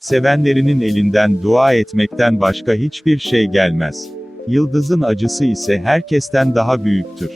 Sevenlerinin elinden dua etmekten başka hiçbir şey gelmez. Yıldız'ın acısı ise herkesten daha büyüktür.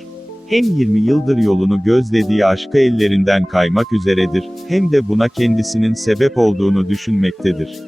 Hem 20 yıldır yolunu gözlediği aşkı ellerinden kaymak üzeredir, hem de buna kendisinin sebep olduğunu düşünmektedir.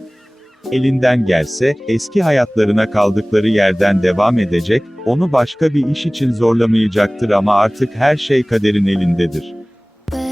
Elinden gelse, eski hayatlarına kaldıkları yerden devam edecek, onu başka bir iş için zorlamayacaktır ama artık her şey kaderin elindedir.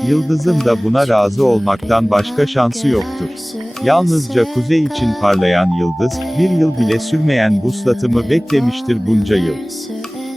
Yıldız'ın da buna razı olmaktan başka şansı yoktur. Yalnızca kuzey için parlayan yıldız, bir yıl bile sürmeyen vuslatımı beklemiştir bunca yıl.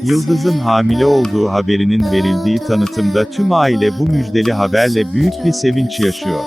Yıldız'ın hamile olduğu haberinin verildiği tanıtımda tüm aile bu müjdeli haberle büyük bir sevinç yaşıyor.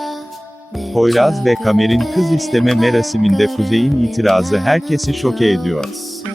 Poyraz ve Kamer'in kız isteme merasiminde Kuzey'in itirazı herkesi şoke ediyor.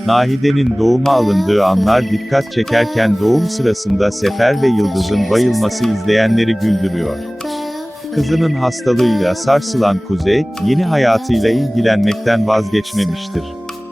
Nahide'nin doğuma alındığı anlar dikkat çekerken doğum sırasında Sefer ve Yıldız'ın bayılması izleyenleri güldürüyor. Kızının hastalığıyla sarsılan Kuzey, yeni hayatıyla ilgilenmekten vazgeçmemiştir.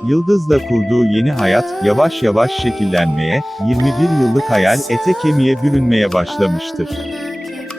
Yıldız'la kurduğu yeni hayat, yavaş yavaş şekillenmeye, 21 yıllık hayal ete kemiğe bürünmeye başlamıştır.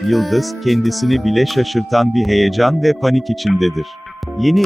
Yıldız, kendisini bile şaşırtan bir heyecan ve panik içindedir. Yeni